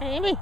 Amy.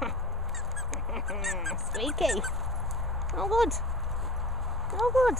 Squeaky. Oh good. Oh good.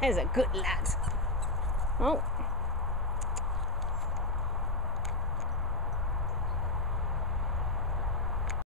There's a good lad. Oh,